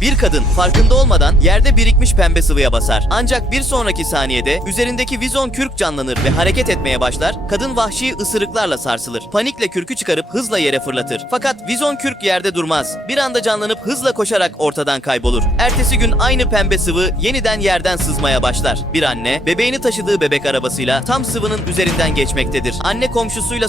Bir kadın farkında olmadan yerde birikmiş pembe sıvıya basar. Ancak bir sonraki saniyede üzerindeki vizon kürk canlanır ve hareket etmeye başlar. Kadın vahşi ısırıklarla sarsılır. Panikle kürkü çıkarıp hızla yere fırlatır. Fakat vizon kürk yerde durmaz. Bir anda canlanıp hızla koşarak ortadan kaybolur. Ertesi gün aynı pembe sıvı yeniden yerden sızmaya başlar. Bir anne bebeğini taşıdığı bebek arabasıyla tam sıvının üzerinden geçmektedir. Anne komşusuyla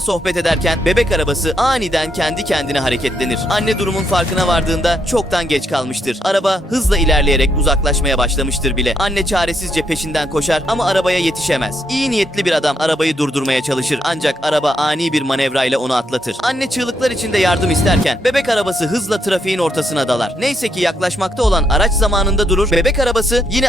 sohbet ederken bebek arabası aniden kendi kendine hareketlenir. Anne durumun farkına vardığında çoktan geç kalmıştır. Araba hızla ilerleyerek uzaklaşmaya başlamıştır bile. Anne çaresizce peşinden koşar ama arabaya yetişemez. İyi niyetli bir adam arabayı durdurmaya çalışır ancak araba ani bir manevrayla onu atlatır. Anne çığlıklar içinde yardım isterken bebek arabası hızla trafiğin ortasına dalar. Neyse ki yaklaşmakta olan araç zamanında durur. Bebek arabası yine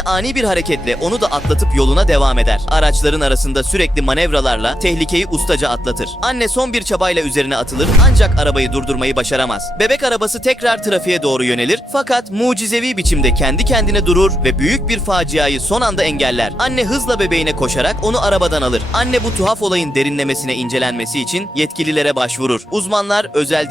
ani bir hareketle onu da atlatıp yoluna devam eder. Araçların arasında sürekli manevralarla tehlikeyi ustaca atlatır. Anne son bir çabayla üzerine atılır ancak arabayı durdurmayı başaramaz. Bebek arabası tekrar trafiğe doğru yönelir fakat mucizevi biçimde kendi kendine durur ve büyük bir faciayı son anda engeller. Anne hızla bebeğine koşarak onu arabadan alır. Anne bu tuhaf olayın derinlemesine incelenmesi için yetkililere başvurur. Uzmanlar özel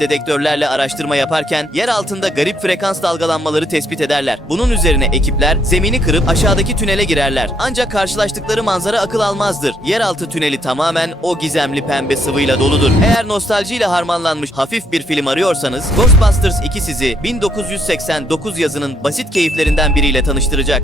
dedektörlerle araştırma yaparken yer altında garip frekans dalgalanmaları tespit ederler. Bunun üzerine ekipler zemini kırıp aşağıdaki tünele girerler. Ancak karşılaştıkları manzara akıl almazdır. Yeraltı tüneli tamamen o gizemli pembe sıvıyla doludur. Eğer nostaljiyle harmanlanmış hafif bir film arıyorsanız Ghostbusters 2 sizi 1989 yazının basit keyiflerinden biriyle tanıştıracak.